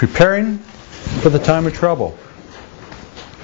Preparing for the time of trouble.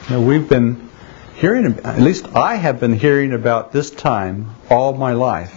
Now we've been hearing, at least I have been hearing about this time all my life.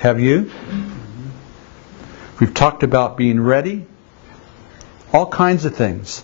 Have you? We've talked about being ready, all kinds of things.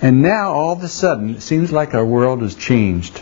And now, all of a sudden, it seems like our world has changed.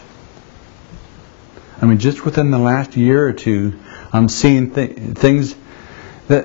I mean, just within the last year or two, I'm seeing th- things that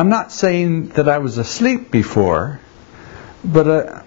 I'm not saying that I was asleep before, but uh,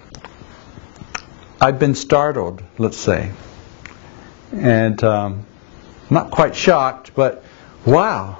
I've been startled, let's say. And um, not quite shocked, but wow.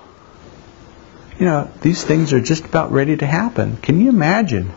You know, these things are just about ready to happen. Can you imagine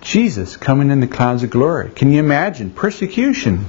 Jesus coming in the clouds of glory? Can you imagine persecution?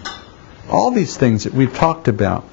All these things that we've talked about.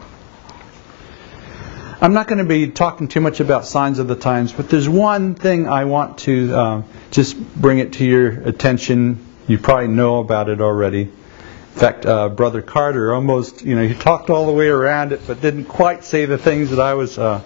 I'm not going to be talking too much about signs of the times, but there's one thing I want to uh, just bring it to your attention. You probably know about it already. In fact, uh, Brother Carter almost, you know, he talked all the way around it, but didn't quite say the things that I was uh,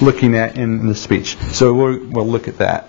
looking at in the speech. So we'll, we'll look at that.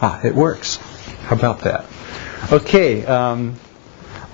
Ah, it works. How about that? Okay, um,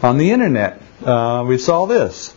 on the internet, uh, we saw this.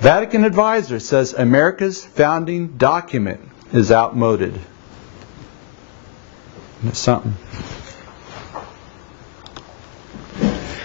Vatican advisor says America's founding document is outmoded. That's something.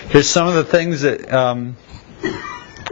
Here's some of the things that um,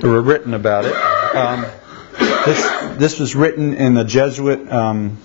were written about it. Um, this this was written in the Jesuit um,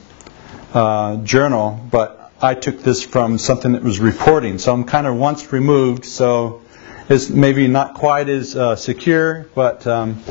uh, journal, but I took this from something that was reporting. So I'm kind of once removed, so it's maybe not quite as uh, secure, but um,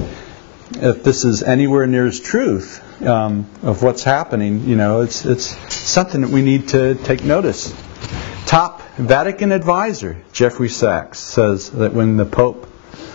if this is anywhere near as truth um, of what's happening, you know, it's it's something that we need to take notice. Top Vatican advisor Jeffrey Sachs says that when the Pope,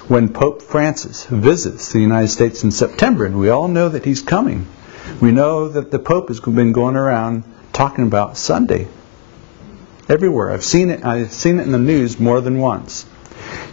when Pope Francis visits the United States in September, and we all know that he's coming, we know that the Pope has been going around talking about Sunday everywhere. I've seen it. I've seen it in the news more than once.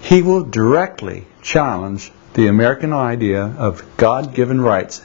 He will directly challenge the American idea of God given rights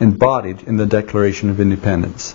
embodied in the Declaration of Independence.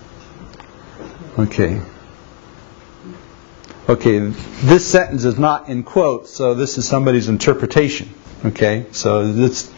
Okay. Okay, this sentence is not in quotes, so this is somebody's interpretation. Okay, so this,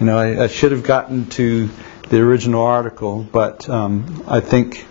you know, I, I should have gotten to the original article, but um, I think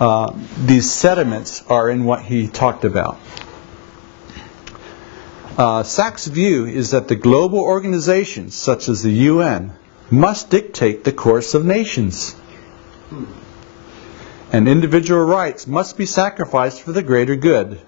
uh, these sediments are in what he talked about. Uh, Sachs' view is that the global organizations, such as the UN, must dictate the course of nations. And individual rights must be sacrificed for the greater good.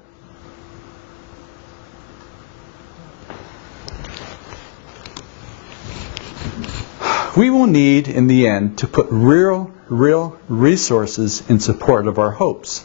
We will need, in the end, to put real, real resources in support of our hopes.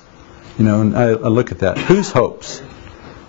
You know, and I, I look at that. Whose hopes?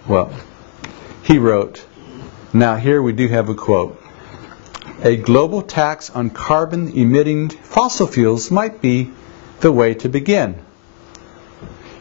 Well, he wrote, now here we do have a quote. A global tax on carbon emitting fossil fuels might be the way to begin.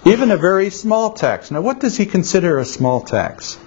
Even a very small tax. Now, what does he consider a small tax?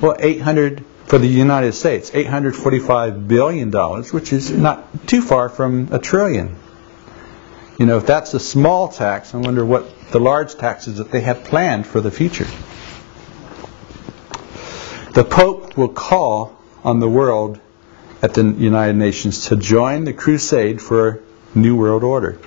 Well, 800 for the United States, 845 billion dollars, which is not too far from a trillion. You know, if that's a small tax, I wonder what the large taxes that they have planned for the future. The Pope will call on the world at the United Nations to join the crusade for a new world order.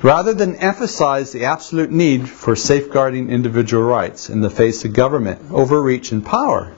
Rather than emphasize the absolute need for safeguarding individual rights in the face of government overreach and power,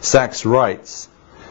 Sachs writes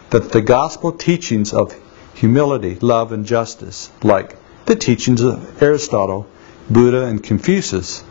that the gospel teachings of humility, love, and justice, like the teachings of Aristotle, Buddha, and Confucius,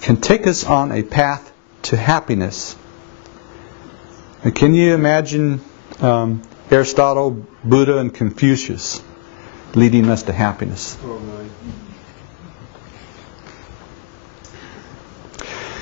can take us on a path to happiness can you imagine um, Aristotle, Buddha, and Confucius leading us to happiness?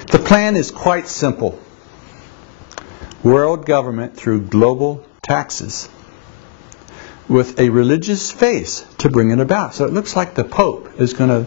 The plan is quite simple. World government through global taxes with a religious face to bring it about. So it looks like the Pope is going to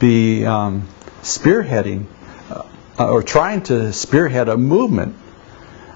be um, spearheading uh, or trying to spearhead a movement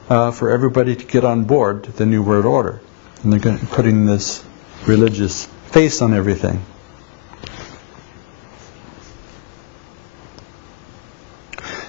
uh, for everybody to get on board the New World Order. And they're going, putting this religious face on everything.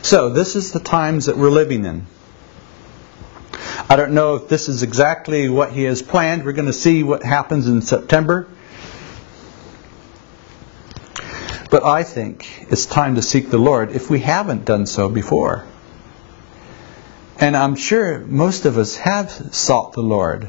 So, this is the times that we're living in. I don't know if this is exactly what he has planned. We're going to see what happens in September. But I think it's time to seek the Lord if we haven't done so before. And I'm sure most of us have sought the Lord.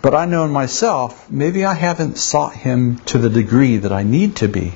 But I know in myself, maybe I haven't sought Him to the degree that I need to be.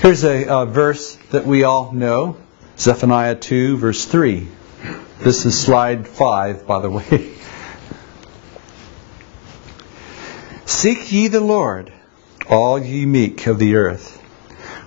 Here's a, a verse that we all know Zephaniah 2, verse 3. This is slide 5, by the way. Seek ye the Lord, all ye meek of the earth,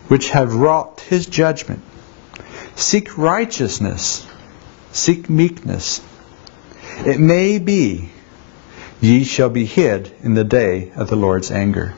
which have wrought his judgment. Seek righteousness, seek meekness. It may be ye shall be hid in the day of the Lord's anger.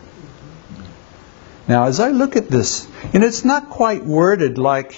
Now, as I look at this, and it's not quite worded like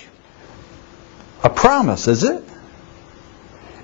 a promise, is it?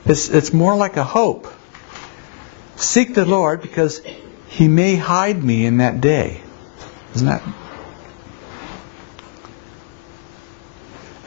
It's, it's more like a hope. Seek the Lord because He may hide me in that day. Isn't that?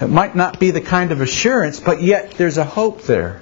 It might not be the kind of assurance, but yet there's a hope there.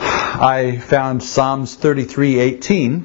I found Psalms 33:18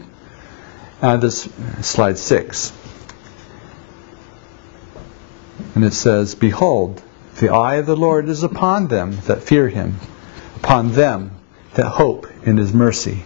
uh, this slide six. And it says, Behold, the eye of the Lord is upon them that fear him, upon them that hope in his mercy.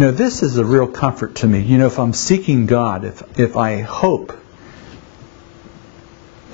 Know, this is a real comfort to me. You know, if I'm seeking God, if, if I hope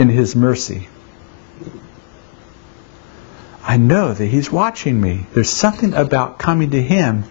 in his mercy, I know that He's watching me. There's something about coming to Him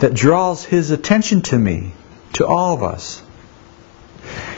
that draws His attention to me, to all of us.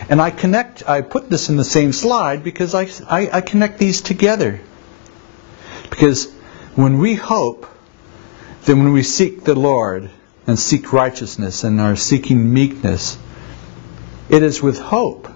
And I connect, I put this in the same slide because I, I, I connect these together. Because when we hope, then when we seek the Lord and seek righteousness and are seeking meekness, it is with hope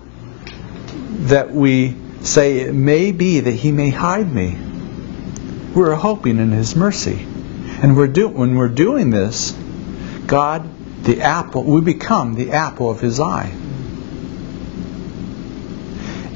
that we say, It may be that He may hide me we're hoping in His mercy. And we're do, when we're doing this, God, the apple, we become the apple of His eye.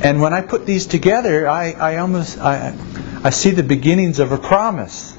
And when I put these together, I, I almost I, I see the beginnings of a promise.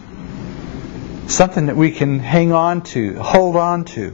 Something that we can hang on to, hold on to.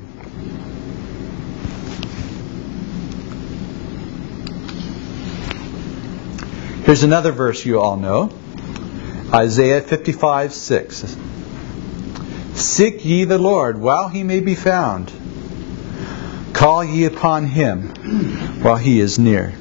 Here's another verse you all know. Isaiah 55 6. Seek ye the Lord while he may be found. Call ye upon him while he is near.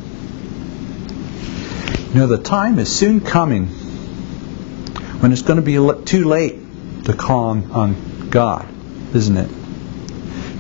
You know, the time is soon coming when it's going to be too late to call on, on God, isn't it?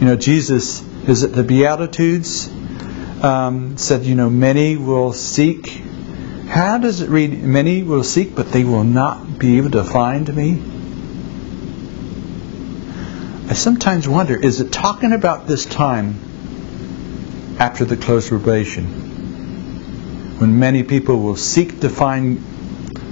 You know, Jesus, is it the Beatitudes? Um, said, you know, many will seek how does it read? Many will seek, but they will not be able to find me. I sometimes wonder is it talking about this time after the close tribulation when many people will seek to find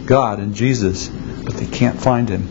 God and Jesus, but they can't find Him?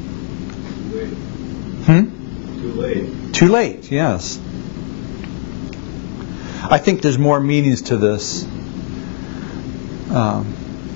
Hmm? Too late. Too late, yes. I think there's more meanings to this. Um,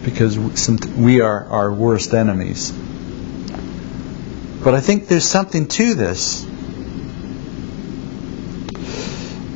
because we are our worst enemies. But I think there's something to this.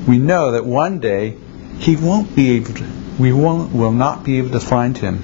We know that one day he won't be able to, we won't, will not be able to find him.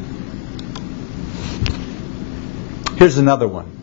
Here's another one.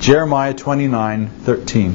Jeremiah 29:13.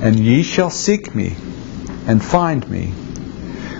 And ye shall seek me and find me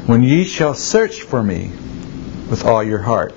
when ye shall search for me with all your heart.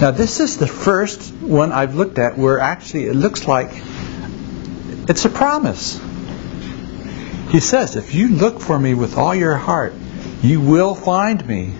Now, this is the first one I've looked at where actually it looks like it's a promise. He says, If you look for me with all your heart, you will find me.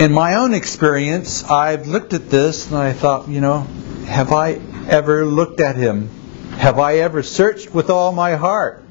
In my own experience, I've looked at this and I thought, you know, have I ever looked at him? Have I ever searched with all my heart?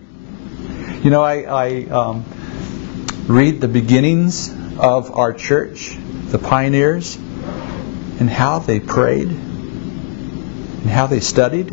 You know, I, I um, read the beginnings of our church, the pioneers, and how they prayed and how they studied.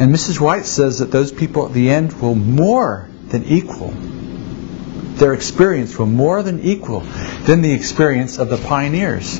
And Mrs. White says that those people at the end will more than equal. Their experience were more than equal than the experience of the pioneers.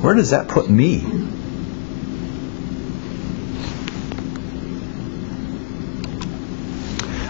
Where does that put me?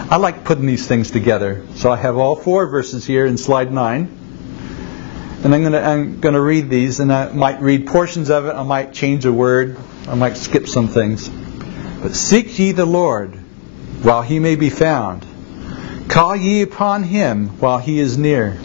I like putting these things together. So I have all four verses here in slide 9. And I'm going to I'm going to read these, and I might read portions of it. I might change a word. I might skip some things. But seek ye the Lord while he may be found. Call ye upon him while he is near.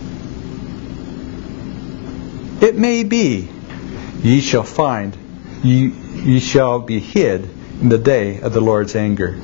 It may be ye shall find ye, ye shall be hid in the day of the Lord's anger.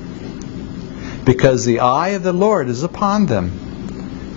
Because the eye of the Lord is upon them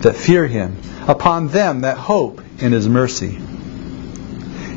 that fear him, upon them that hope in his mercy.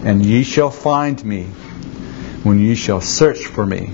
And ye shall find me when ye shall search for me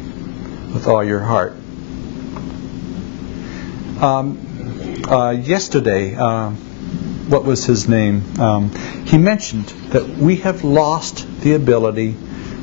with all your heart. Um, uh, yesterday, uh, what was his name? Um, he mentioned that we have lost the ability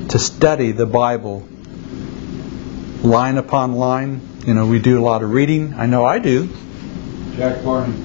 to study the Bible line upon line. You know, we do a lot of reading. I know I do. Jack Barney.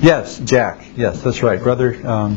Yes, Jack. Yes, that's right, brother. Um,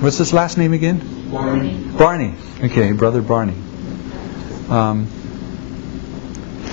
what's his last name again? Barney. Barney. Okay, brother Barney. Um,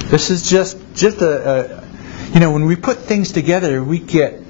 this is just just a, a, you know, when we put things together, we get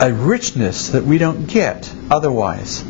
a richness that we don't get otherwise.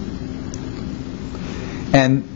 And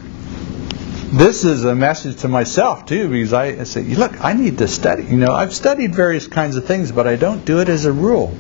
this is a message to myself too, because I, say, look, I need to study. You know, I've studied various kinds of things, but I don't do it as a rule,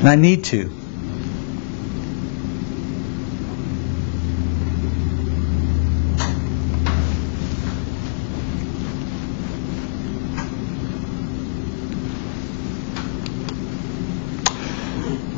and I need to.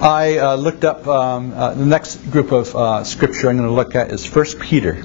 I uh, looked up um, uh, the next group of uh, scripture I'm going to look at is 1 Peter,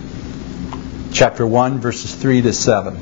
chapter 1, verses 3 to 7.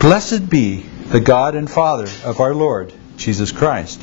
Blessed be the God and Father of our Lord Jesus Christ,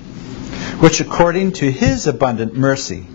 which according to his abundant mercy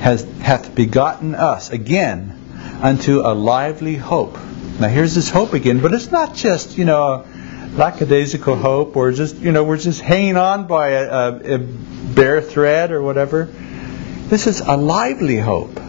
has, hath begotten us again unto a lively hope. Now here's this hope again, but it's not just, you know, lackadaisical hope or just, you know, we're just hanging on by a, a, a bare thread or whatever. This is a lively hope.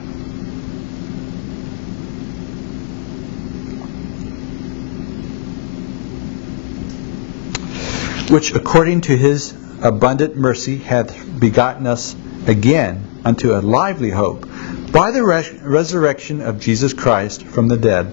Which according to his abundant mercy hath begotten us again unto a lively hope by the res- resurrection of Jesus Christ from the dead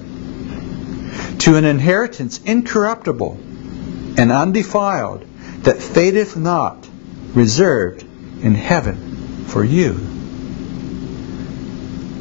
to an inheritance incorruptible and undefiled, that fadeth not, reserved in heaven for you.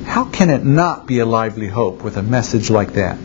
How can it not be a lively hope with a message like that?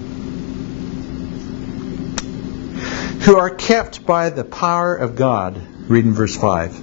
Who are kept by the power of God, read in verse 5,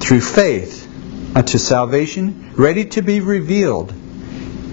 through faith unto salvation, ready to be revealed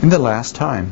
in the last time,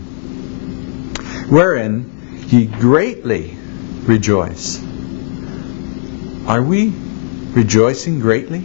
wherein ye greatly rejoice. Are we rejoicing greatly?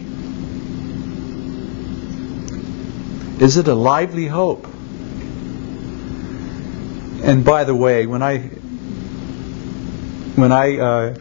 Is it a lively hope? And by the way, when I when I uh,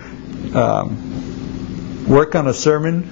um, work on a sermon,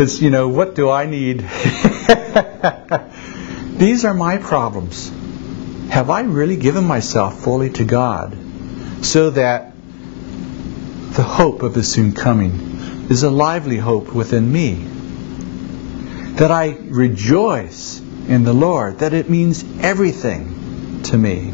it's you know what do I need? These are my problems. Have I really given myself fully to God so that hope of his soon coming is a lively hope within me. That I rejoice in the Lord, that it means everything to me.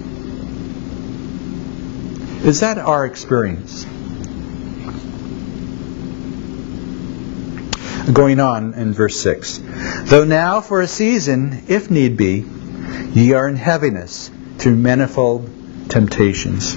Is that our experience? Going on in verse 6. Though now for a season, if need be, ye are in heaviness through manifold temptations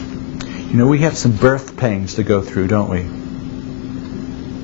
you know, we have some birth pangs to go through, don't we?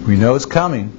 We know it's coming.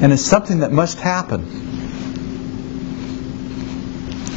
And it's something that must happen.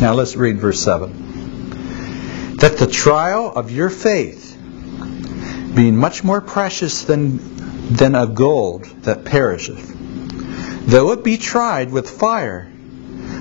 Now let's read verse 7. That the trial of your faith, being much more precious than than of gold that perisheth, though it be tried with fire,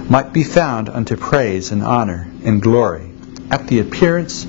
might be found unto praise and honor and glory at the appearance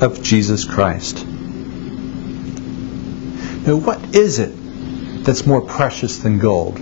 of Jesus Christ. Now, what is it that's more precious than gold?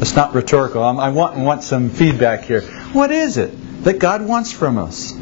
It's not rhetorical. I'm, i want, want some feedback here. What is it that God wants from us?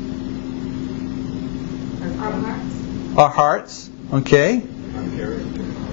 Our hearts. Our hearts, okay?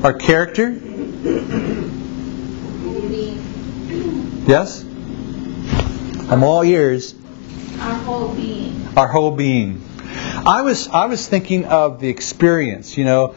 Our character, Beauty. yes? I'm all ears. Our whole being. Our whole being. I was I was thinking of the experience, you know,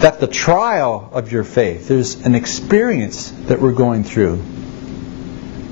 that the trial of your faith, there's an experience that we're going through,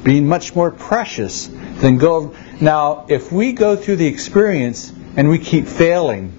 being much more precious than gold. Now, if we go through the experience and we keep failing,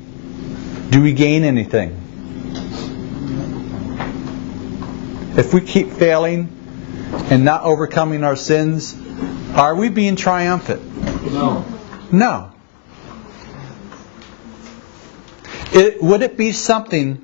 do we gain anything? If we keep failing and not overcoming our sins, are we being triumphant? No. No. It, would it be something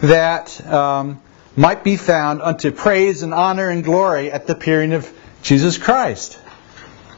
that um, might be found unto praise and honor and glory at the appearing of Jesus Christ?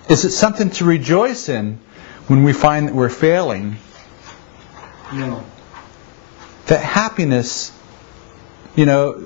Is it something to rejoice in when we find that we're failing? No. That happiness, you know,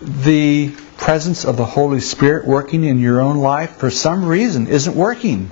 the presence of the Holy Spirit working in your own life for some reason isn't working.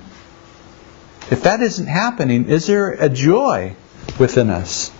If that isn't happening, is there a joy within us?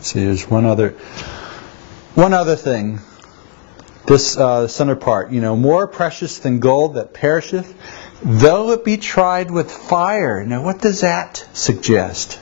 See, there's one other, one other thing. This uh, center part, you know, more precious than gold that perisheth, though it be tried with fire. Now, what does that suggest?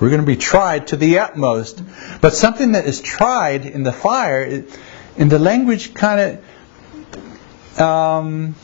We're going to be tried to the utmost. But something that is tried in the fire, in the language kind of, um,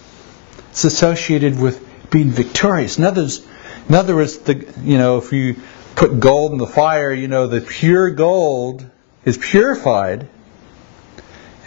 it's associated with being victorious. In other, words, in other words, the, you know, if you put gold in the fire, you know, the pure gold is purified,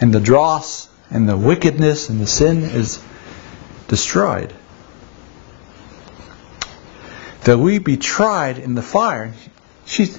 and the dross and the wickedness and the sin is destroyed. That we be tried in the fire, she's,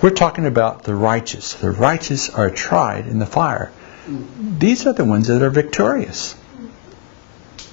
we're talking about the righteous. The righteous are tried in the fire. These are the ones that are victorious.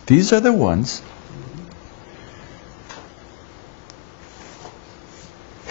These are the ones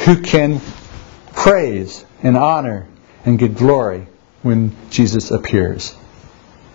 who can praise and honor and give glory when Jesus appears.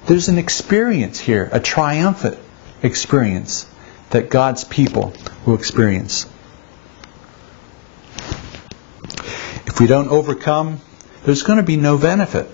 There's an experience here, a triumphant experience that God's people will experience. If we don't overcome, there's going to be no benefit.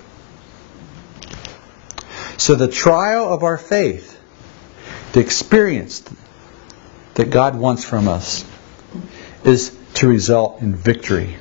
So the trial of our faith, the experience that God wants from us, is to result in victory.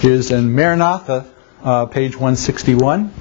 Here's in Maranatha, uh, page 161,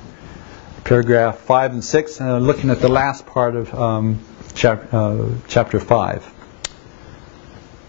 paragraph 5 and 6, uh, looking at the last part of um, chap- uh, chapter 5.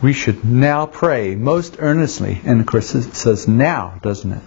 We should now pray most earnestly, and of course it says now, doesn't it?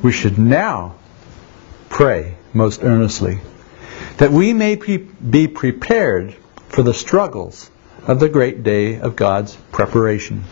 We should now pray most earnestly that we may be prepared for the struggles of the great day of God's preparation.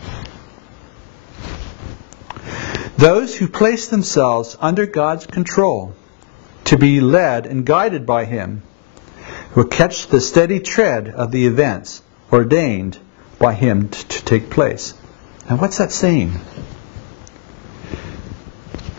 Those who place themselves under God's control to be led and guided by Him will catch the steady tread of the events ordained by Him to take place. Now, what's that saying?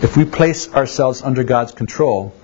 If we place ourselves under God's control,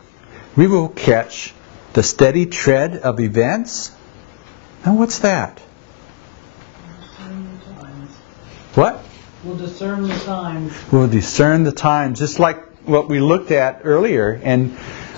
we will catch the steady tread of events? Now, what's that? What? We'll discern the times. We'll discern the times, just like what we looked at earlier, and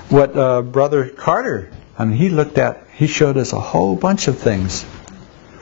what uh, Brother Carter, I mean, he looked at, he showed us a whole bunch of things.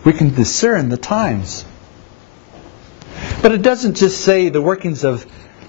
We can discern the times. But it doesn't just say the workings of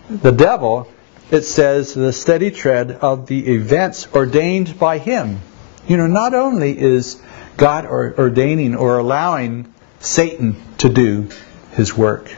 the devil, it says the steady tread of the events ordained by him. You know, not only is God ordaining or allowing Satan to do his work,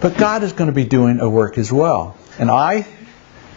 but God is going to be doing a work as well. And I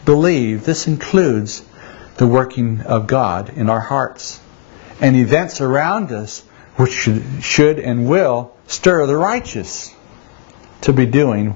believe this includes the working of God in our hearts and events around us which should, and will stir the righteous to be doing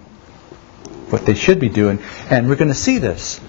what they should be doing. And we're going to see this.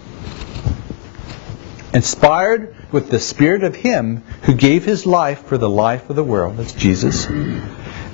Inspired with the Spirit of Him who gave His life for the life of the world, that's Jesus,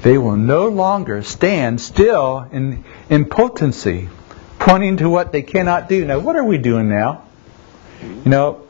they will no longer stand still in impotency, pointing to what they cannot do. Now, what are we doing now? You know,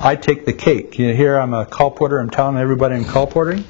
I take the cake. You hear I'm a colporteur. I'm telling everybody I'm colporteuring.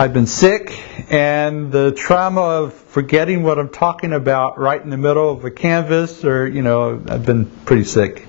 I've been sick, and the trauma of forgetting what I'm talking about right in the middle of a canvas, or, you know, I've been pretty sick.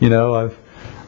You know, I've,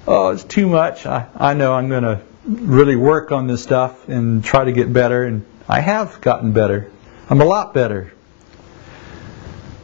oh, it's too much. I, I know I'm going to really work on this stuff and try to get better, and I have gotten better. I'm a lot better.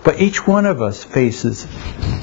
But each one of us faces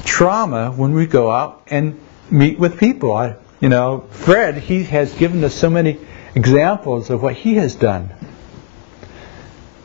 trauma when we go out and meet with people. I, you know, Fred, he has given us so many examples of what he has done.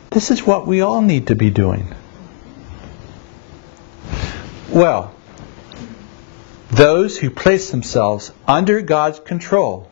This is what we all need to be doing. Well, those who place themselves under God's control,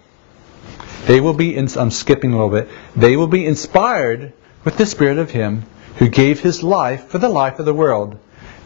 they will be, in, I'm skipping a little bit, they will be inspired with the Spirit of Him who gave His life for the life of the world.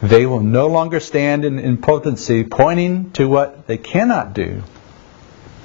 They will no longer stand in impotency, pointing to what they cannot do.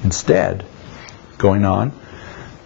Instead, going on,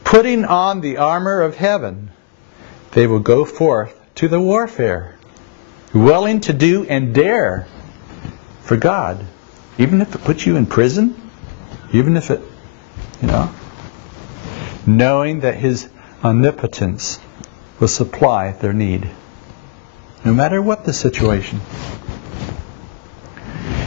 putting on the armor of heaven, they will go forth to the warfare, willing to do and dare for God, even if it puts you in prison, even if it, you know, knowing that His omnipotence will supply their need no matter what the situation.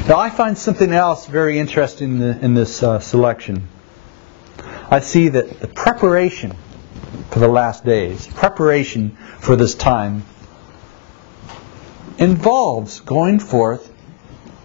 Now, I find something else very interesting in, the, in this uh, selection. I see that the preparation for the last days, preparation for this time, involves going forth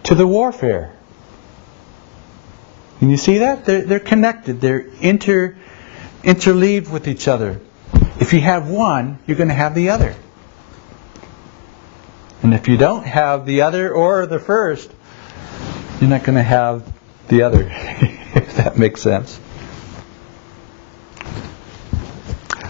to the warfare. Can you see that? They're, they're connected. They're inter, interleaved with each other. If you have one, you're going to have the other. And if you don't have the other or the first, you're not going to have the other, if that makes sense.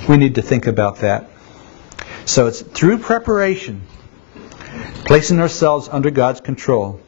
We need to think about that. So it's through preparation, placing ourselves under God's control,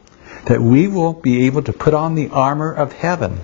that we will be able to put on the armor of heaven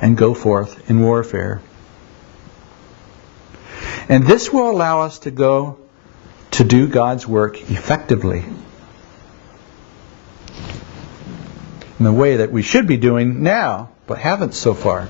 and go forth in warfare. And this will allow us to go to do God's work effectively in the way that we should be doing now, but haven't so far.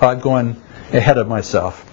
I'm going ahead of myself.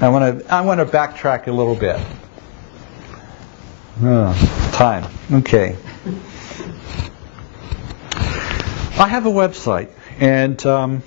I want to I want to backtrack a little bit. Oh, time. Okay. I have a website and um,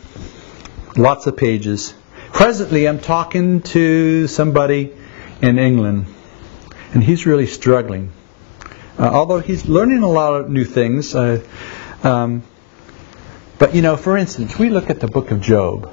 lots of pages. Presently, I'm talking to somebody in England, and he's really struggling. Uh, although he's learning a lot of new things. Uh, um, but, you know, for instance, we look at the book of Job.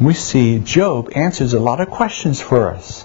We see Job answers a lot of questions for us.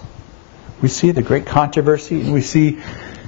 We see the great controversy, and we see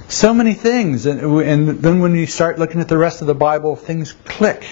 so many things. And, and then when you start looking at the rest of the Bible, things click.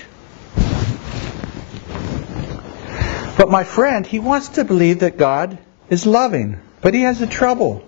But my friend, he wants to believe that God is loving. But he has a trouble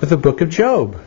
with the book of Job.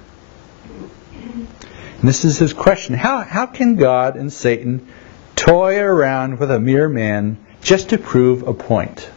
And this is his question. How, how can God and Satan toy around with a mere man just to prove a point?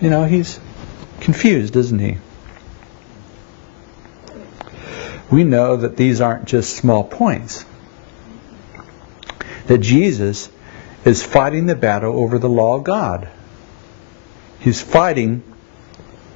You know, he's confused, isn't he? We know that these aren't just small points. That Jesus is fighting the battle over the law of God. He's fighting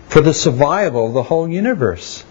for the survival of the whole universe.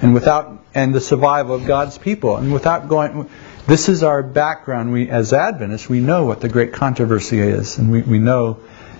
And without and the survival of God's people. And without going this is our background. We as Adventists we know what the great controversy is and we, we know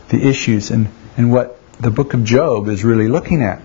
the issues and, and what the book of Job is really looking at.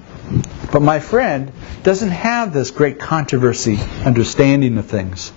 But my friend doesn't have this great controversy understanding of things.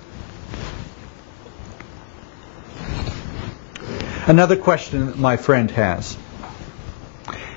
Another question that my friend has.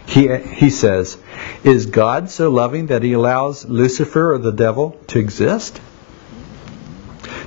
He, he says, Is God so loving that he allows Lucifer or the devil to exist?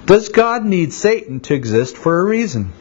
Does God need Satan to exist for a reason?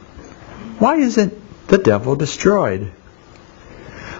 Why isn't the devil destroyed?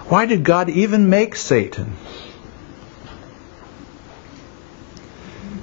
Why did God even make Satan?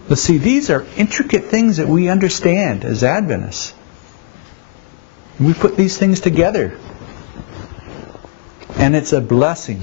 But see, these are intricate things that we understand as Adventists. We put these things together. And it's a blessing.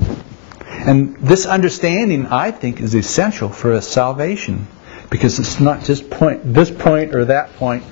And this understanding, I think, is essential for a salvation. Because it's not just point this point or that point.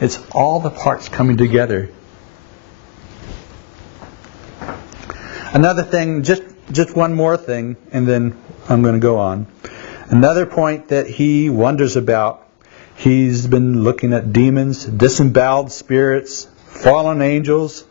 It's all the parts coming together. Another thing, just just one more thing, and then I'm going to go on. Another point that he wonders about, he's been looking at demons, disemboweled spirits, fallen angels,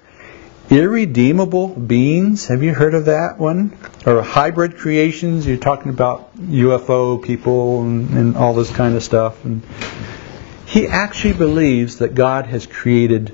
irredeemable beings. Have you heard of that one? Or hybrid creations? You're talking about UFO people and, and all this kind of stuff. And he actually believes that God has created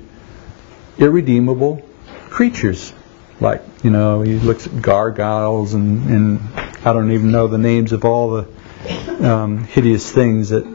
irredeemable creatures. Like, you know, he looks at gargoyles and, and I don't even know the names of all the um, hideous things that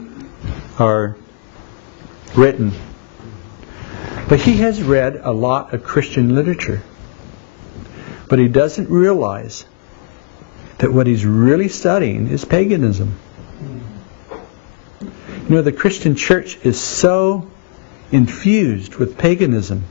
are written. But he has read a lot of Christian literature. But he doesn't realize that what he's really studying is paganism. You know, the Christian church is so infused with paganism.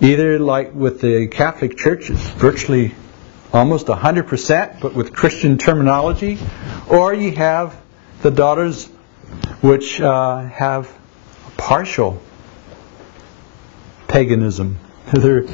Either like with the Catholic Church, it's virtually almost 100%, but with Christian terminology, or you have the daughters which uh, have partial paganism. They're,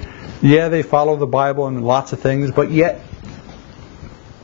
yeah, they follow the Bible and lots of things, but yet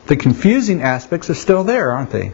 the confusing aspects are still there, aren't they?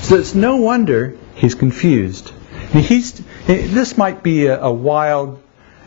So it's no wonder he's confused. He's, this might be a, a wild,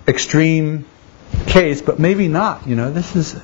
extreme case, but maybe not. You know, this is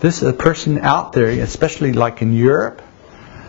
this is a person out there, especially like in Europe.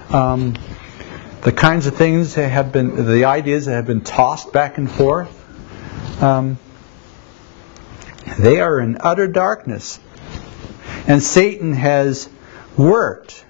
Um, the kinds of things that have been, the ideas that have been tossed back and forth, um, they are in utter darkness. And Satan has worked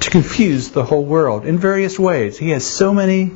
to confuse the whole world in various ways. He has so many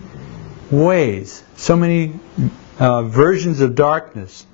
ways, so many uh, versions of darkness.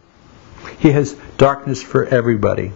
He has darkness for everybody.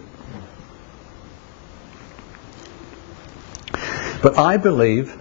But I believe,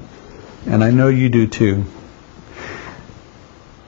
and I know you do too,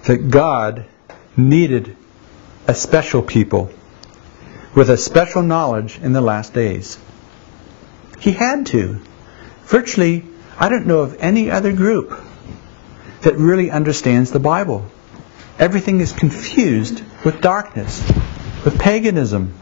that God needed a special people with a special knowledge in the last days. He had to. Virtually, I don't know of any other group that really understands the Bible. Everything is confused with darkness, with paganism.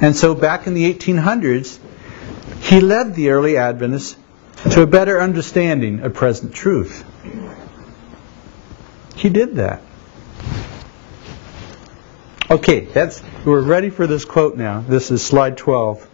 And so back in the 1800s, he led the early Adventists to a better understanding of present truth. He did that. Okay, that's we're ready for this quote now. This is slide 12.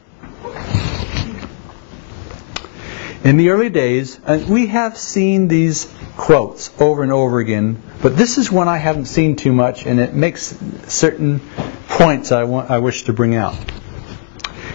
In the early days, and we have seen these quotes over and over again, but this is one I haven't seen too much, and it makes certain points I, want, I wish to bring out.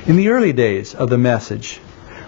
In the early days of the message,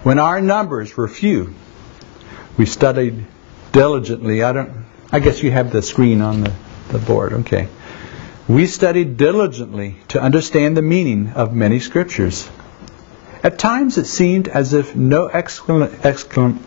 when our numbers were few, we studied diligently. I don't. I guess you have the screen on the, the board. Okay. We studied diligently to understand the meaning of many scriptures. At times it seemed as if no explanation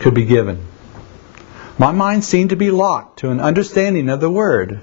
could be given. My mind seemed to be locked to an understanding of the Word.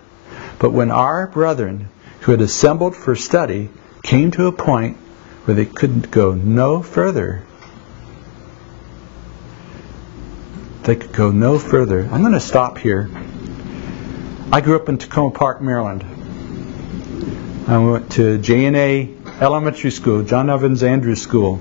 But when our brethren who had assembled for study came to a point where they couldn't go no further. They could go no further. I'm going to stop here. I grew up in Takoma Park, Maryland. I went to JNA Elementary School, John Nevins Andrews School.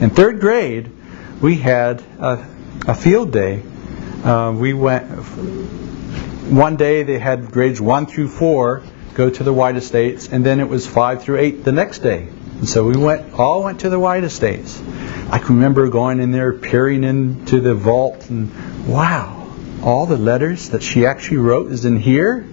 In third grade, we had a, a field day. Uh, we went one day they had grades one through four go to the White Estates, and then it was five through eight the next day. And so we went, all went to the White Estates. I can remember going in there, peering into the vault, and wow, all the letters that she actually wrote is in here.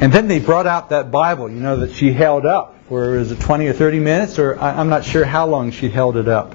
And then they brought out that Bible, you know, that she held up for was it 20 or 30 minutes, or I'm not sure how long she held it up.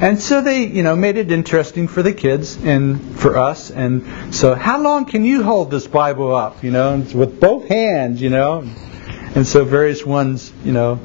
And so they, you know, made it interesting for the kids and for us. And so, how long can you hold this Bible up, you know, with both hands, you know? And so various ones, you know,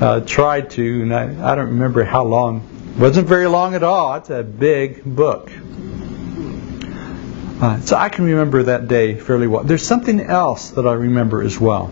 uh, tried to, and I, I don't remember how long. It wasn't very long at all. It's a big book. Uh, so I can remember that day fairly well. There's something else that I remember as well.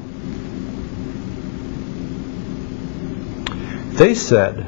They said,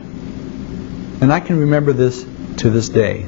and I can remember this to this day,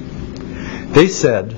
they said,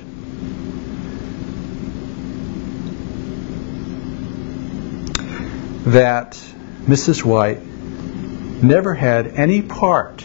that Mrs. White never had any part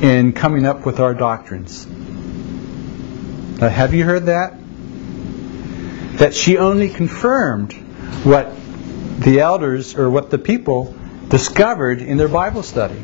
in coming up with our doctrines. Uh, have you heard that? That she only confirmed what the elders or what the people discovered in their Bible study.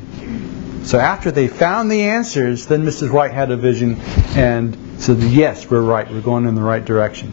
So after they found the answers, then Mrs. White had a vision and said, Yes, we're right. We're going in the right direction.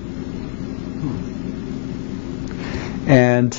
And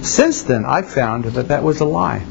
since then, I've found that that was a lie.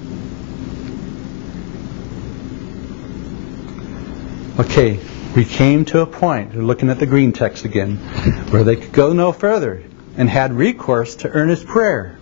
Okay, we came to a point, we're looking at the green text again, where they could go no further and had recourse to earnest prayer.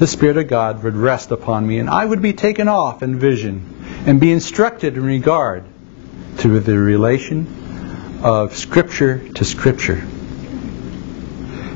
The Spirit of God would rest upon me, and I would be taken off in vision and be instructed in regard to the relation of Scripture to Scripture.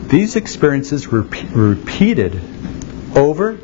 These experiences were repeated over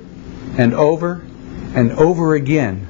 and over and over again.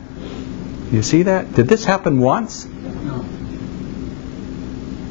You see that? Did this happen once? No.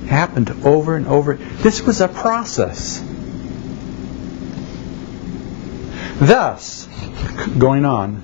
It happened over and over. This was a process. Thus, going on,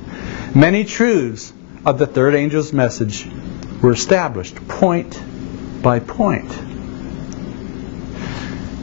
many truths of the third angel's message were established point by point.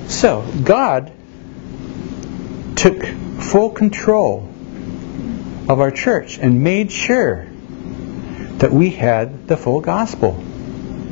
So, God took full control of our church and made sure that we had the full gospel,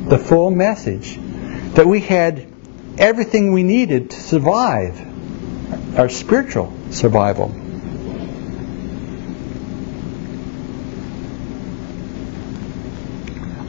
the full message, that we had everything we needed to survive our spiritual survival.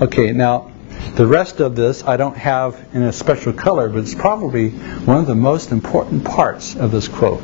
Okay, now the rest of this I don't have in a special color, but it's probably one of the most important parts of this quote.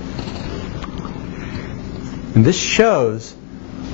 And this shows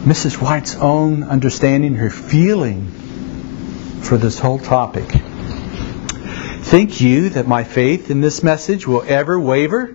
Mrs. White's own understanding, her feeling for this whole topic. Think you that my faith in this message will ever waver?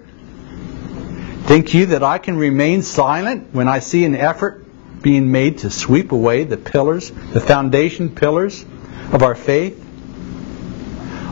Think you that I can remain silent when I see an effort being made to sweep away the pillars, the foundation pillars of our faith?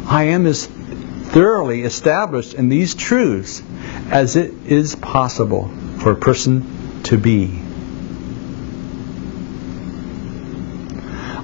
I am as thoroughly established in these truths as it is possible for a person to be.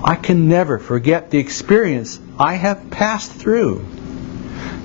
I can never forget the experience I have passed through.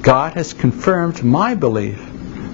God has confirmed my belief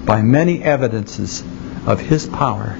by many evidences of His power.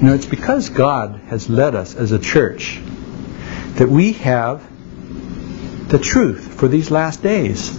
You know, it's because God has led us as a church that we have the truth for these last days.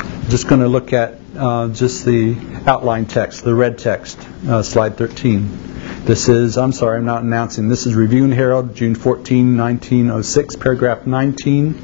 I'm just going to look at uh, just the outline text, the red text, uh, slide 13. This is, I'm sorry, I'm not announcing. This is Review and Herald, June 14, 1906, paragraph 19.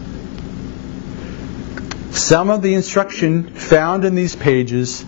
Some of the instruction found in these pages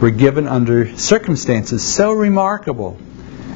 were given under circumstances so remarkable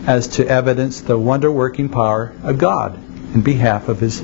as to evidence the wonder working power of God in behalf of His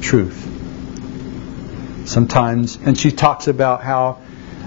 truth. Sometimes, and she talks about how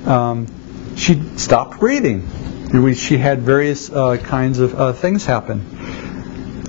um, she stopped breathing. She had various uh, kinds of uh, things happen.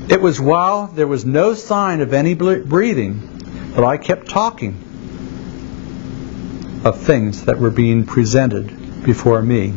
It was while there was no sign of any breathing, but I kept talking of things that were being presented before me.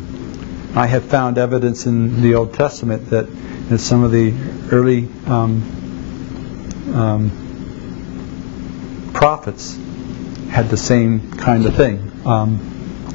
I have found evidence in the Old Testament that in some of the early um, um, prophets had the same kind of thing. Um,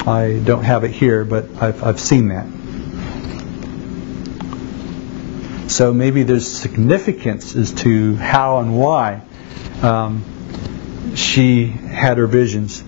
I don't have it here, but I've, I've seen that. So maybe there's significance as to how and why um, she had her visions.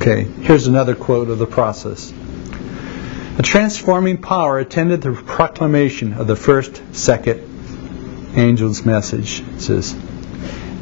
Okay, here's another quote of the process. A transforming power attended the proclamation of the first, second angel's message. It says,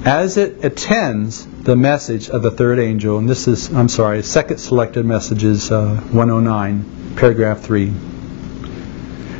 as it attends the message of the third angel, and this is, I'm sorry, second selected message is uh, 109, paragraph 3.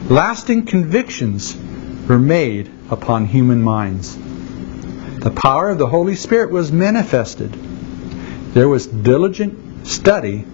Lasting convictions were made upon human minds. The power of the Holy Spirit was manifested. There was diligent study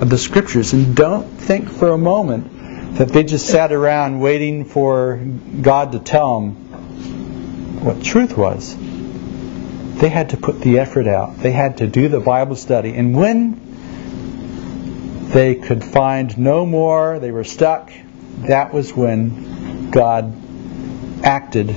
of the Scriptures. And don't think for a moment that they just sat around waiting for God to tell them what truth was. They had to put the effort out. They had to do the Bible study. And when they could find no more, they were stuck, that was when God acted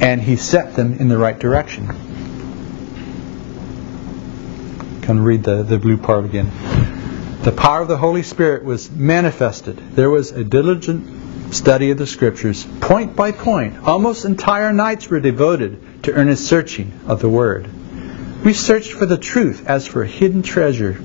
and He set them in the right direction. Can read the, the blue part again. The power of the Holy Spirit was manifested. There was a diligent study of the Scriptures, point by point. Almost entire nights were devoted to earnest searching of the Word. We searched for the truth as for a hidden treasure.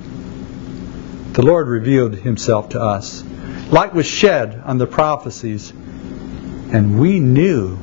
The Lord revealed Himself to us. Light was shed on the prophecies, and we knew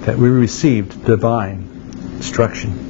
that we received divine instruction.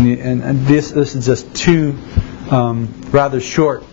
And, and, and this, this is just two um, rather short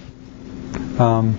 um,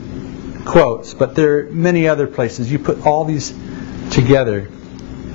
quotes, but there are many other places. You put all these together,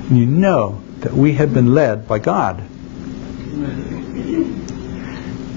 and you know that we have been led by God.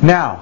Now,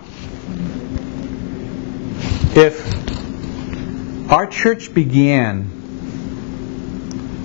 if our church began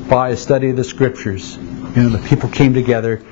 by a study of the scriptures, you know, the people came together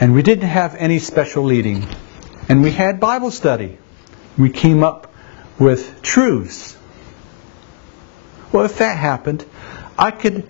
and we didn't have any special leading. And we had Bible study. We came up with truths. Well, if that happened, I could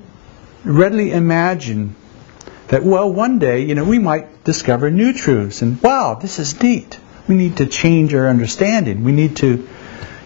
readily imagine that, well, one day, you know, we might discover new truths. And wow, this is neat. We need to change our understanding. We need to,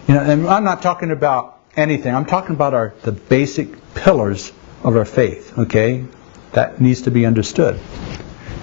you know, and I'm not talking about anything. I'm talking about our the basic pillars of our faith, okay? That needs to be understood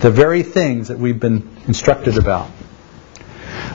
the very things that we've been instructed about.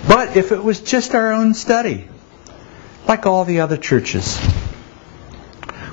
But if it was just our own study, like all the other churches,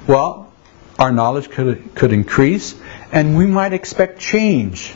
well, our knowledge could, could increase and we might expect change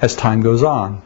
as time goes on.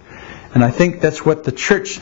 And I think that's what the church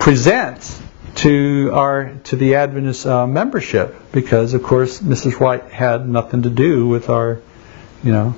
presents to our to the Adventist uh, membership because of course Mrs. White had nothing to do with our you know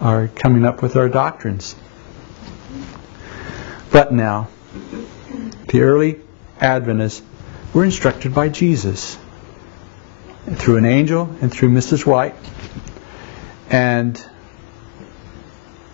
are coming up with our doctrines. But now, the early Adventists were instructed by Jesus through an angel and through Mrs. White, and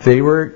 they were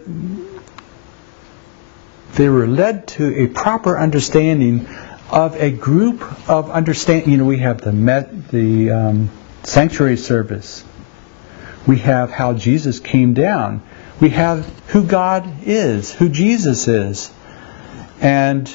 they were led to a proper understanding of a group of understanding. You know, we have the met, the um, sanctuary service we have how Jesus came down. We have who God is, who Jesus is, and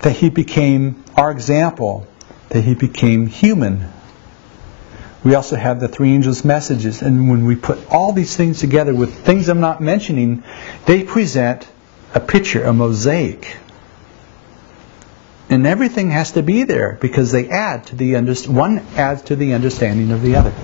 that he became our example, that he became human. We also have the three angels' messages, and when we put all these things together with things I'm not mentioning, they present a picture, a mosaic. And everything has to be there because they add to the one adds to the understanding of the other.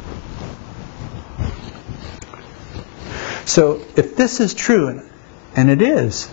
So if this is true, and it is,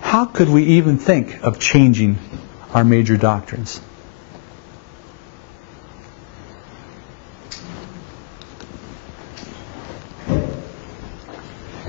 how could we even think of changing our major doctrines?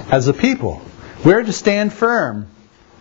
As a people, we're to stand firm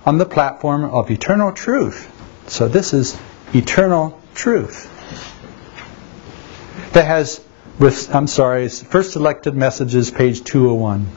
on the platform of eternal truth. So this is eternal truth that has with, I'm sorry, first selected messages, page 201.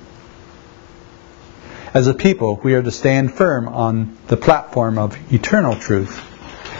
As a people, we are to stand firm on the platform of eternal truth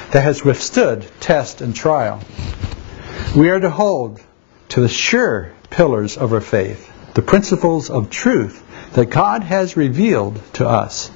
that has withstood test and trial. We are to hold to the sure pillars of our faith, the principles of truth that God has revealed to us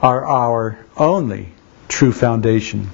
are our only true foundation.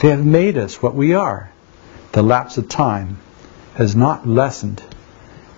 They have made us what we are. The lapse of time has not lessened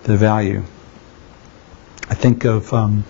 the value. I think of um,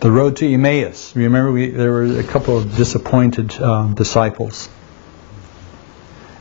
the road to Emmaus. Remember, we, there were a couple of disappointed um, disciples.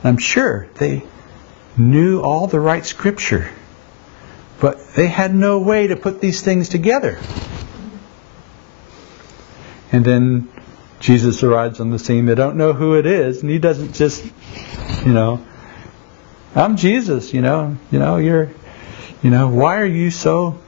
I'm sure they knew all the right scripture, but they had no way to put these things together. And then Jesus arrives on the scene. They don't know who it is, and he doesn't just, you know, I'm Jesus. You know, you know, you're, you know, why are you so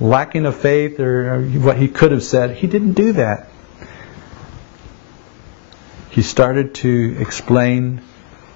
lacking of faith, or, what he could have said? He didn't do that. He started to explain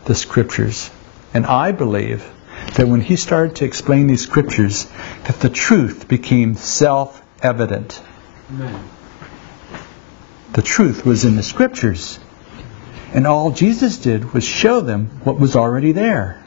the scriptures, and I believe that when he started to explain these scriptures, that the truth became self-evident. Amen. The truth was in the scriptures. And all Jesus did was show them what was already there.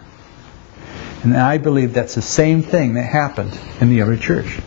And I believe that's the same thing that happened in the early church,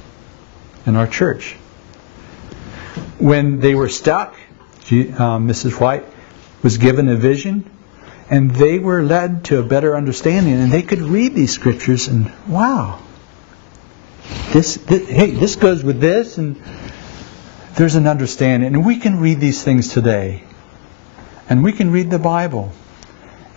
in our church. When they were stuck, uh, Mrs. White was given a vision, and they were led to a better understanding, and they could read these scriptures and, wow, this, this hey, this goes with this, and there's an understanding. And we can read these things today. And we can read the Bible.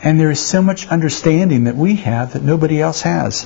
And there is so much understanding that we have that nobody else has.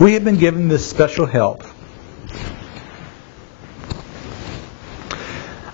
We have been given this special help.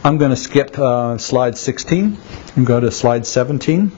I'm going to skip uh, slide 16 and go to slide 17.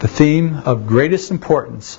The theme of greatest importance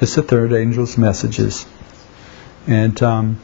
is the third angel's messages. And, um,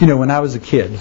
you know, when I was a kid,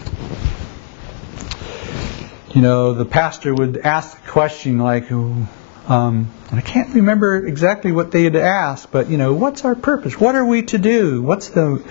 you know, the pastor would ask a question like, um, I can't remember exactly what they had asked, but, you know, what's our purpose? What are we to do? What's the,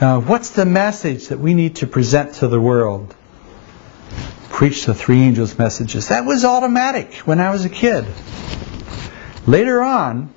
uh, what's the message that we need to present to the world? Preach the three angels' messages. That was automatic when I was a kid. Later on,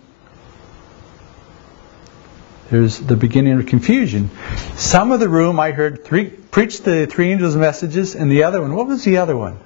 there's the beginning of confusion. Some of the room I heard three, preach the three angels' messages, and the other one, what was the other one?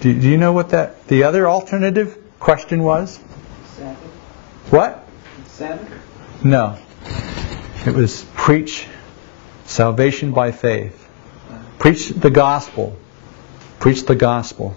Do, do you know what that the other alternative question was? Seven. What? Seven? No. It was preach salvation by faith. Uh-huh. Preach the gospel. Preach the gospel.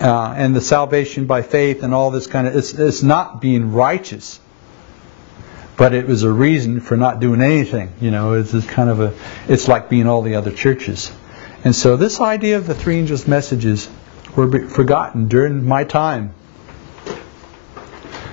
Uh, and the salvation by faith and all this kind of it's, it's not being righteous but it was a reason for not doing anything you know it's just kind of a it's like being all the other churches. And so this idea of the three angels messages were forgotten during my time.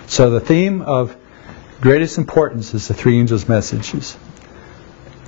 So the theme of greatest importance is the three angels messages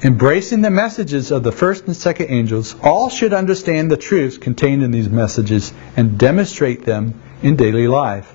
Embracing the messages of the first and second angels, all should understand the truths contained in these messages and demonstrate them in daily life.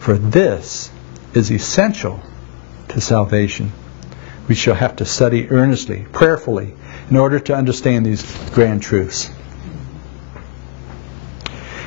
For this is essential to salvation. We shall have to study earnestly, prayerfully, in order to understand these grand truths.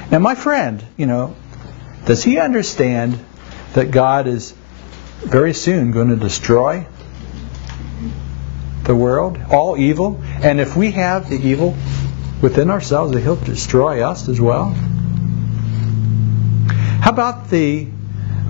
Now, my friend, you know, does he understand that God is very soon going to destroy the world, all evil, and if we have the evil within ourselves, that He'll destroy us as well. How about the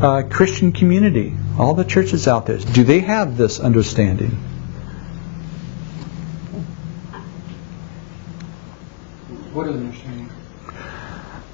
uh, Christian community? All the churches out there, do they have this understanding? What understanding?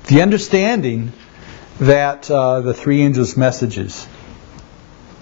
The understanding that uh, the three angels' messages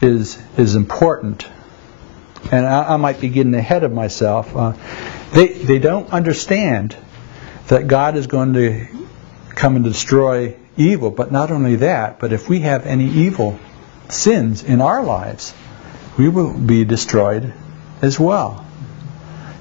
is is important and I, I, might be getting ahead of myself. Uh, they they don't understand that God is going to come and destroy evil. But not only that, but if we have any evil sins in our lives, we will be destroyed as well.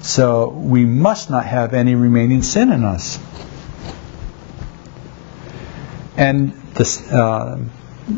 So we must not have any remaining sin in us. And the uh,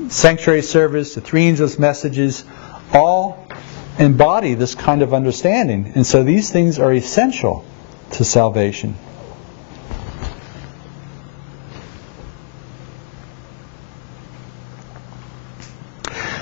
sanctuary service, the three angels' messages, all embody this kind of understanding. And so these things are essential to salvation.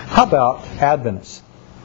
How about Adventists?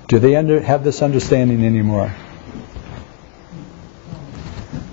Do they under, have this understanding anymore?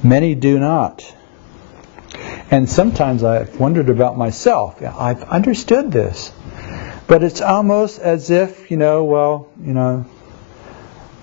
Many do not. And sometimes I've wondered about myself. I've understood this. But it's almost as if, you know, well, you know,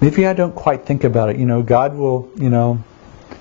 maybe I don't quite think about it. You know, God will, you know,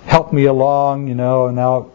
help me along, you know, and now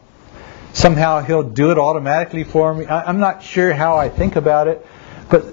somehow He'll do it automatically for me. I, I'm not sure how I think about it, but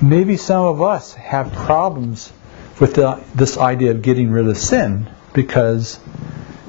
maybe some of us have problems with the, this idea of getting rid of sin because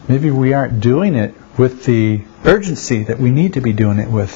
maybe we aren't doing it with the urgency that we need to be doing it with.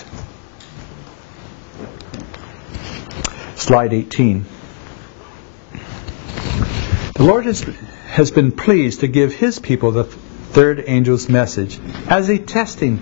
Slide 18. The Lord has, has been pleased to give his people the third angel's message as a testing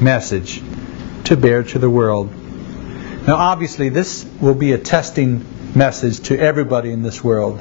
message to bear to the world. Now, obviously, this will be a testing message to everybody in this world.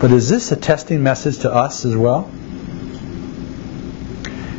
But is this a testing message to us as well?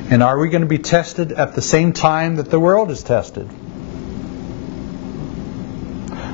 And are we going to be tested at the same time that the world is tested?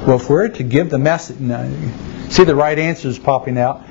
Well, if we're to give the message, see the right answers popping out.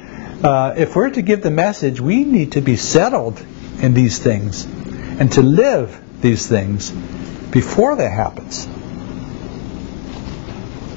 Uh, if we're to give the message, we need to be settled in these things and to live these things before that happens.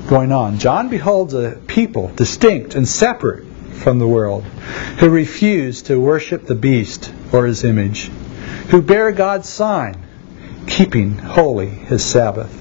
Going on, John beholds a people distinct and separate from the world who refuse to worship the beast or his image who bear God's sign, keeping holy his Sabbath.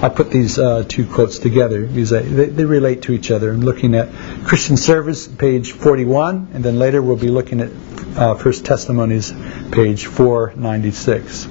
I put these uh, two quotes together because they, they, relate to each other. I'm looking at Christian Service, page 41, and then later we'll be looking at uh, First Testimonies, page 496.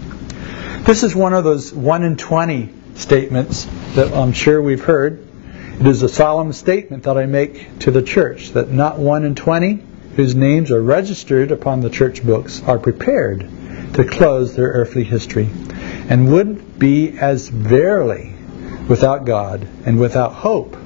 This is one of those 1 in 20 statements that I'm sure we've heard. It is a solemn statement that I make to the church that not one in twenty whose names are registered upon the church books are prepared to close their earthly history and would be as verily without God and without hope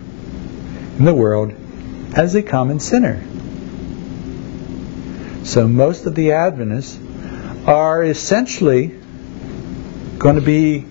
in the world as a common sinner. So most of the Adventists are essentially going to be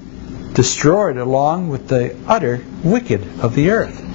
destroyed along with the utter wicked of the earth.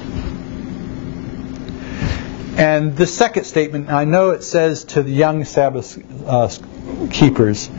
And the second statement, I know it says to the young Sabbath uh, keepers,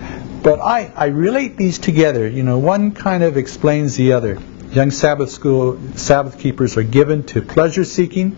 but I, I relate these together. You know, one kind of explains the other. Young Sabbath school Sabbath keepers are given to pleasure seeking.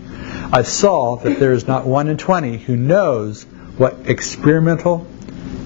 I saw that there is not one in twenty who knows what experimental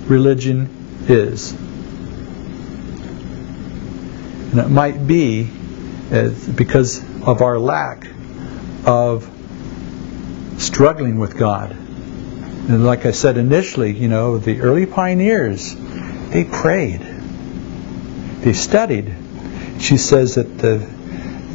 religion is. And it might be because of our lack of struggling with God. And like I said initially, you know, the early pioneers, they prayed, they studied. She says that the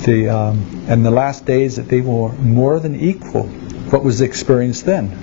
the um, in the last days that they will more than equal what was experienced then.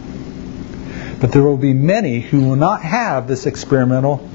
But there will be many who will not have this experimental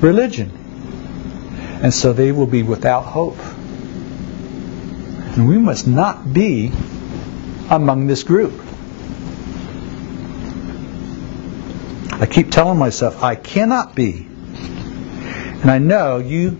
religion. And so they will be without hope. And we must not be among this group. I keep telling myself, I cannot be. And I know you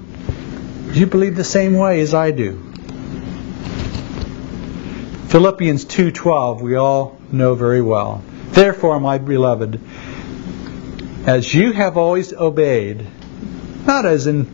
you believe the same way as I do. Philippians 2:12 we all know very well. Therefore, my beloved, as you have always obeyed, not as in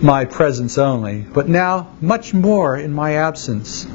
my presence only, but now much more in my absence.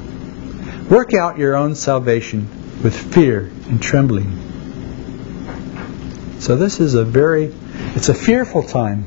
Work out your own salvation with fear and trembling. So this is a very, it's a fearful time.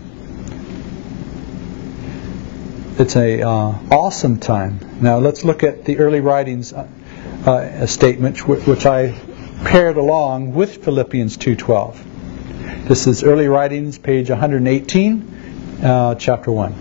It's a uh, awesome time. Now let's look at the early writings uh, uh, statement, which I paired along with Philippians 2:12. This is early writings, page 118 uh, chapter 1.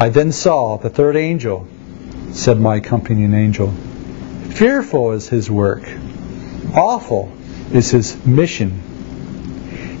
I then saw the third angel, said my accompanying angel. Fearful is his work, awful is his mission.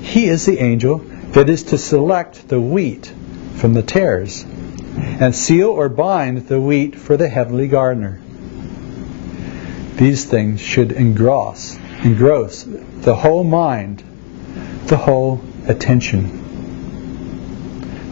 He is the angel that is to select the wheat from the tares and seal or bind the wheat for the heavenly gardener. These things should engross, engross the whole mind, the whole attention.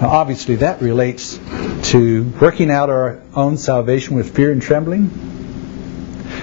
Now, obviously, that relates to working out our own salvation with fear and trembling.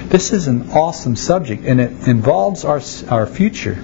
This is an awesome subject, and it involves our, our future.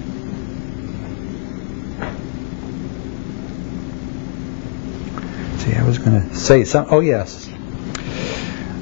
I was going to say something. Oh, yes.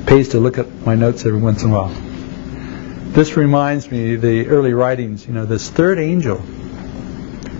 Pays to look at my notes every once in a while. This reminds me the early writings, you know, this third angel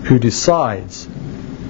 who decides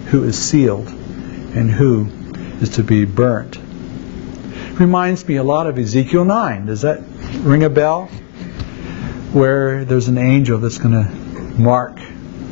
who is sealed and who is to be burnt. Reminds me a lot of Ezekiel 9. Does that ring a bell? Where there's an angel that's going to mark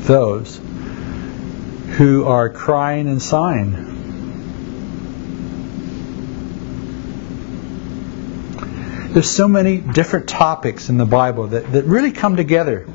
those who are crying and sighing. There's so many different topics in the Bible that, that really come together.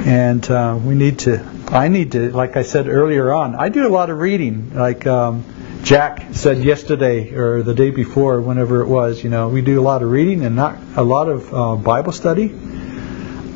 And uh, we need to, I need to, like I said earlier on, I do a lot of reading. Like um, Jack said yesterday or the day before, whenever it was, you know, we do a lot of reading and not a lot of uh, Bible study.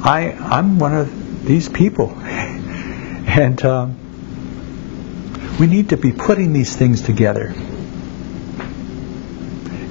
I, I'm one of these people. and um, we need to be putting these things together.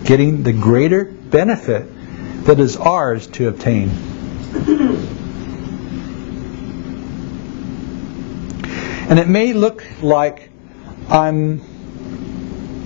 Getting the greater benefit that is ours to obtain. And it may look like I'm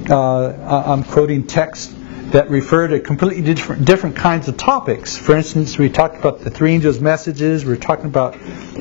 uh, I'm quoting texts that refer to completely different, different kinds of topics. For instance, we talked about the three angels' messages. We're talking about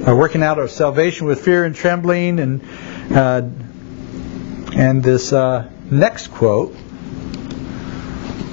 uh, working out our salvation with fear and trembling, and uh, and this uh, next quote,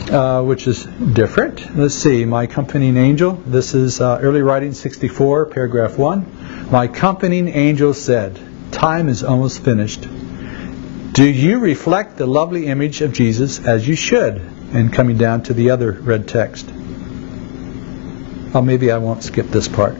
uh, which is different. Let's see. My accompanying angel. This is uh, early writing 64, paragraph one. My accompanying angel said, "Time is almost finished." Do you reflect the lovely image of Jesus as you should? And coming down to the other red text. Oh, maybe I won't skip this part.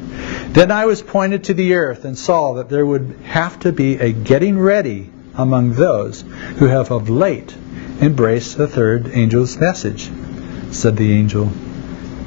Then I was pointed to the earth and saw that there would have to be a getting ready among those who have of late embraced the third angel's message. Said the angel,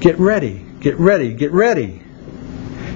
Get ready, get ready, get ready.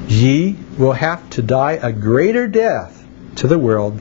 Ye will have to die a greater death to the world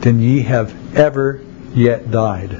than ye have ever yet died.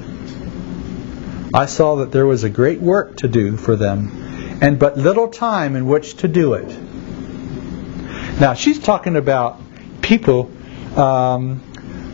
I saw that there was a great work to do for them, and but little time in which to do it. Now, she's talking about people um,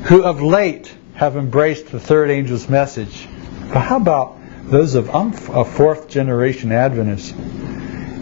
who of late have embraced the third angel's message. But how about those of um, a fourth generation Adventists?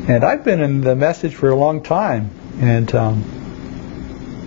And I've been in the message for a long time, and um,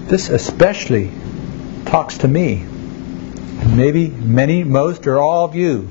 this especially talks to me. Maybe many, most, or all of you.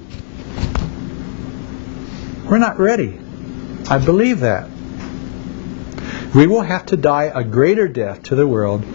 We're not ready. I believe that. We will have to die a greater death to the world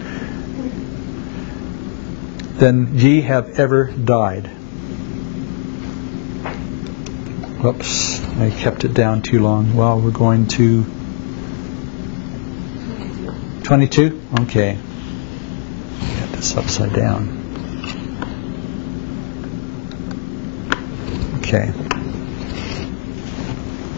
than ye have ever died. Whoops, I kept it down too long. Well, we're going to 22? Okay Get this upside down. Okay.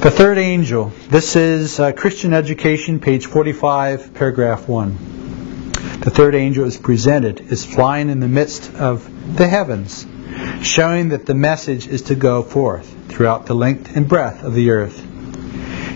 The third angel. This is uh, Christian Education, page 45, paragraph 1. The third angel is presented is flying in the midst of the heavens, showing that the message is to go forth throughout the length and breadth of the earth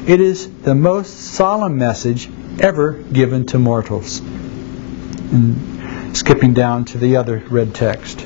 it is the most solemn message ever given to mortals. And skipping down to the other red text.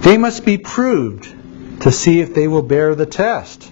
They must be proved to see if they will bear the test.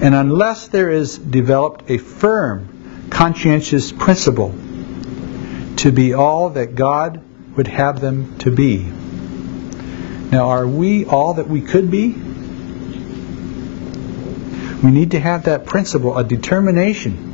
And unless there is developed a firm, conscientious principle to be all that God would have them to be. Now, are we all that we could be? We need to have that principle, a determination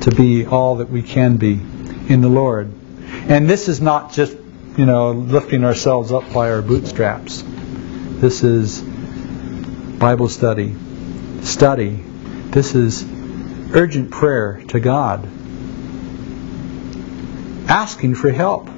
to be all that we can be in the Lord. And this is not just, you know, lifting ourselves up by our bootstraps. This is Bible study, study. This is urgent prayer to God, asking for help.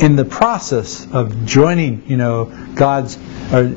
In the process of joining, you know, God's or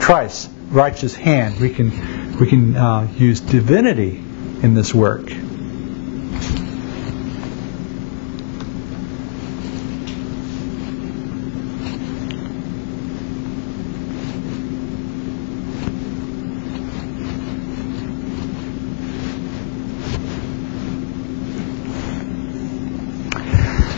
Christ's righteous hand. We can we can uh, use divinity in this work.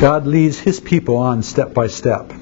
God leads his people on step by step.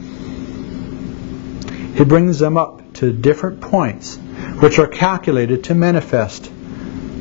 He brings them up to different points which are calculated to manifest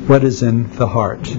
what is in the heart.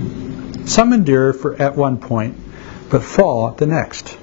Some endure for at one point, but fall at the next.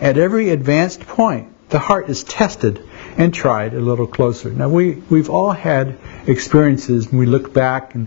At every advanced point, the heart is tested and tried a little closer. Now we we've all had experiences when we look back and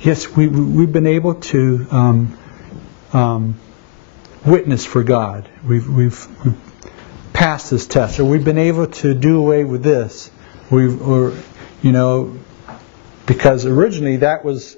yes, we we've been able to um, um, witness for God. We've, we've we've passed this test, or we've been able to do away with this. We've or you know because originally that was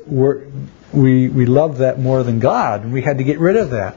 we we loved that more than God, and we had to get rid of that.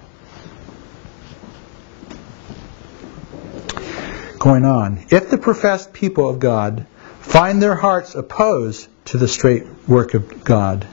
going on. If the professed people of God find their hearts opposed to the straight work of God,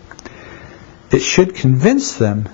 it should convince them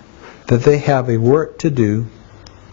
that they have a work to do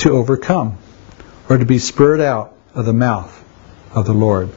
to overcome or to be spurred out of the mouth of the Lord.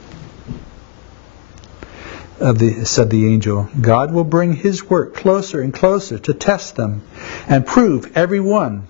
Of the, said the angel, God will bring his work closer and closer to test them and prove every one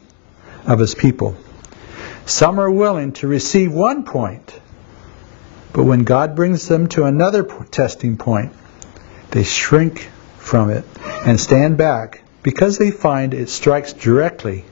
of his people. Some are willing to receive one point but when God brings them to another testing point, they shrink from it and stand back because they find it strikes directly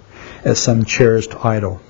at some cherished idol.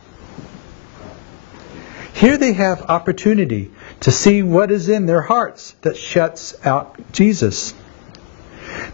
Here they have opportunity to see what is in their hearts that shuts out Jesus.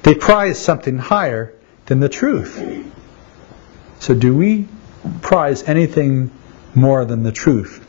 They prize something higher than the truth. So, do we prize anything more than the truth?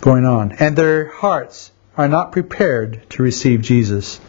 going on. And their hearts are not prepared to receive Jesus.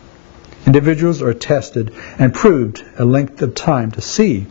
Individuals are tested and proved a length of time to see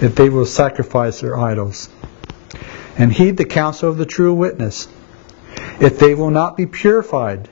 if they will sacrifice their idols and heed the counsel of the true witness, if they will not be purified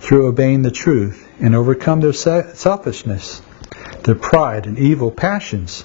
through obeying the truth and overcome their selfishness, their pride and evil passions.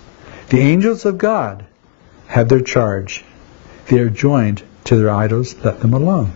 The angels of God have their charge. They are joined to their idols, let them alone.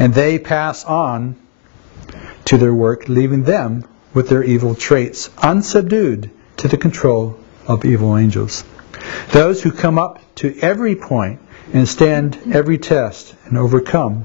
and they pass on to their work, leaving them with their evil traits unsubdued to the control of evil angels. Those who come up to every point and stand every test and overcome,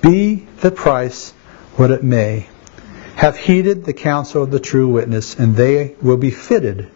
be the price what it may, have heeded the counsel of the true witness, and they will be fitted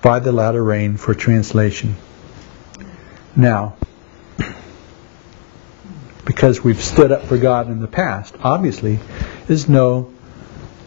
by the latter rain for translation. Now, because we've stood up for God in the past, obviously, is no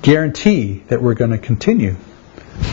guarantee that we're going to continue.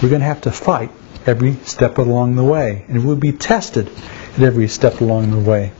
We're going to have to fight every step along the way, and we'll be tested at every step along the way.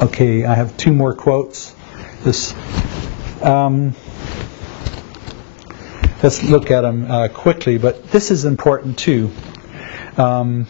Okay, I have two more quotes. This, um, let's look at them uh, quickly, but this is important too. Um,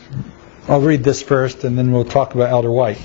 I'll read this first and then we'll talk about Elder White.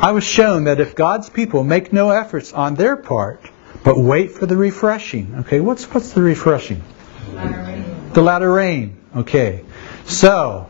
I was shown that if God's people make no efforts on their part, but wait for the refreshing. Okay, what's what's the refreshing? The latter rain. Okay. So,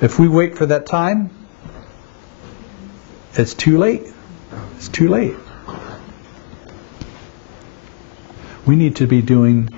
if we wait for that time, it's too late. It's too late. We need to be doing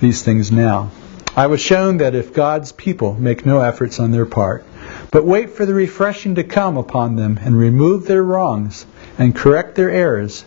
these things now. I was shown that if God's people make no efforts on their part, but wait for the refreshing to come upon them and remove their wrongs and correct their errors,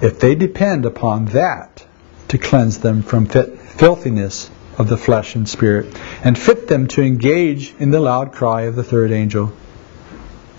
if they depend upon that to cleanse them from fit, filthiness of the flesh and spirit, and fit them to engage in the loud cry of the third angel,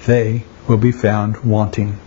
they will be found wanting.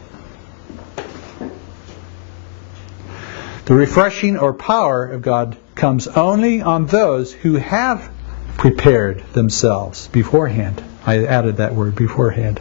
The refreshing or power of God comes only on those who have prepared themselves beforehand. I added that word beforehand.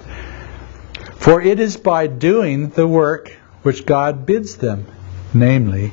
For it is by doing the work which God bids them, namely,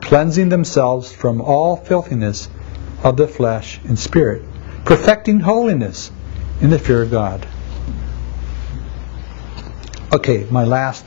cleansing themselves from all filthiness of the flesh and spirit, perfecting holiness in the fear of God. Okay, my last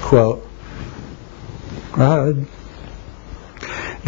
quote. Uh,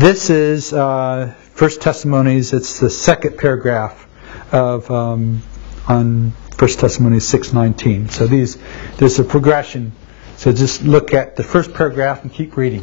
this is uh, First Testimonies. It's the second paragraph of um, on First Testimonies 6:19. So these there's a progression. So just look at the first paragraph and keep reading.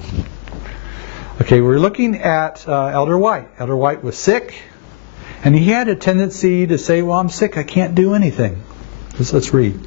Okay, we're looking at uh, Elder White. Elder White was sick, and he had a tendency to say, Well, I'm sick, I can't do anything. Let's, let's read.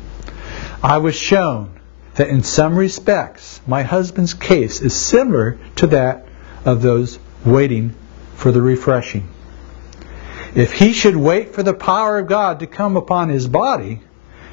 I was shown that in some respects my husband's case is similar to that of those waiting for the refreshing. If he should wait for the power of God to come upon his body,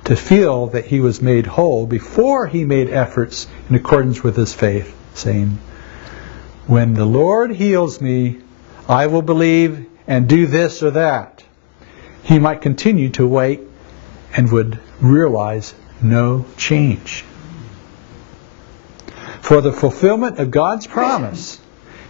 to feel that he was made whole before he made efforts in accordance with his faith, saying, When the Lord heals me, I will believe and do this or that. He might continue to wait and would realize no change. For the fulfillment of God's promise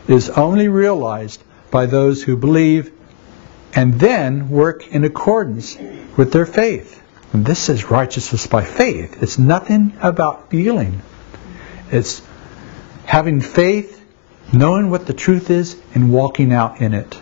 is only realized by those who believe and then work in accordance with their faith. And this is righteousness by faith. It's nothing about feeling. It's having faith, knowing what the truth is, and walking out in it.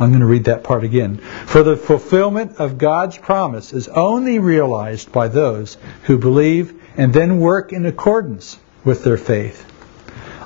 I'm going to read that part again. For the fulfillment of God's promise is only realized by those who believe and then work in accordance with their faith.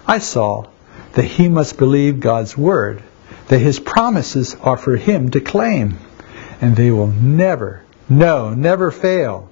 I saw that he must believe God's word, that his promises are for him to claim, and they will never, no, never fail.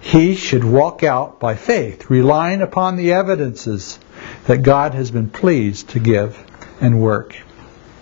He should walk out by faith, relying upon the evidences that God has been pleased to give and work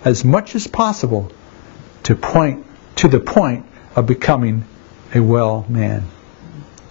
as much as possible to point to the point of becoming a well man.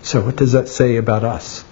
So what does that say about us?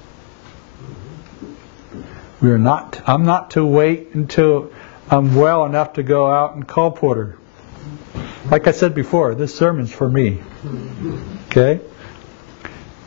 We are not I'm not to wait until I'm well enough to go out and colporteur. Like I said before, this sermon's for me. Okay?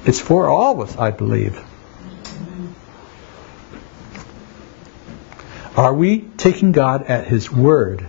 It's for all of us, I believe. Are we taking God at His word,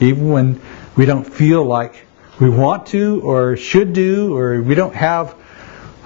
even when we don't feel like we want to or should do, or we don't have,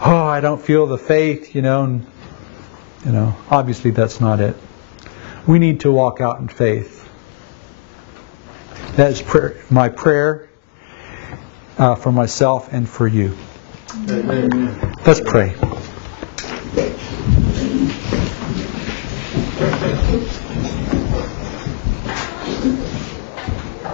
oh, I don't feel the faith, you know, and, you know, obviously that's not it. We need to walk out in faith. That is prayer, my prayer uh, for myself and for you. Amen. Let's pray.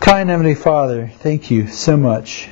Kind Heavenly Father, thank you so much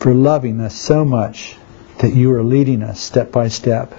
for loving us so much that you are leading us step by step.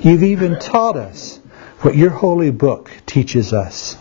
You've even taught us what your holy book teaches us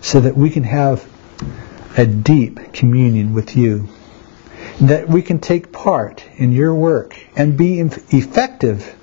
so that we can have a deep communion with you. That we can take part in your work and be effective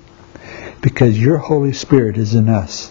because your Holy Spirit is in us.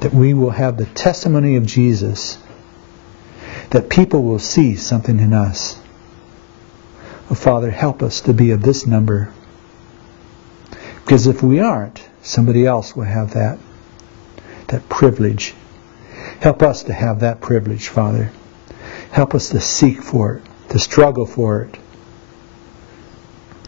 That we will have the testimony of Jesus. That people will see something in us. Oh, Father, help us to be of this number. Because if we aren't, somebody else will have that, that privilege. Help us to have that privilege, Father. Help us to seek for it, to struggle for it.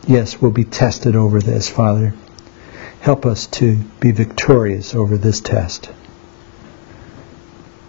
Yes, we'll be tested over this, Father. Help us to be victorious over this test.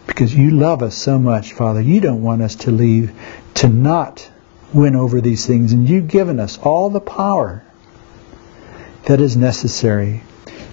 Because you love us so much, Father. You don't want us to leave, to not win over these things. And you've given us all the power that is necessary.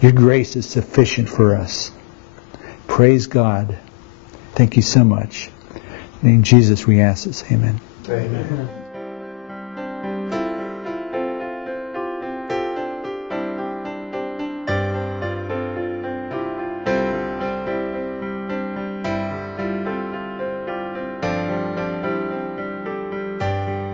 Your grace is sufficient for us. Praise God. Thank you so much. In Jesus we ask this. Amen. Amen.